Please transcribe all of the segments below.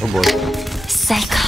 Oh boy. Psycho.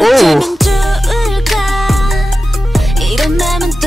Oh!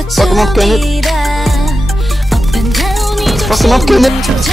Fuck him up, kill it. Fuck.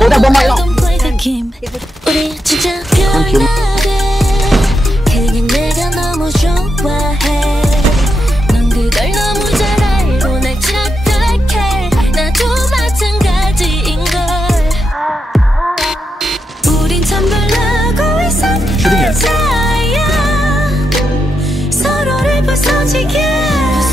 Oh, that bomb right now. Thank you.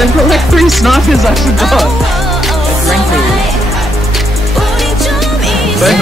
then put like three snipers, I forgot. Like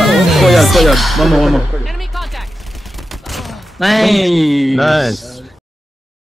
One more, one more. Enemy contact. Nice. Nice.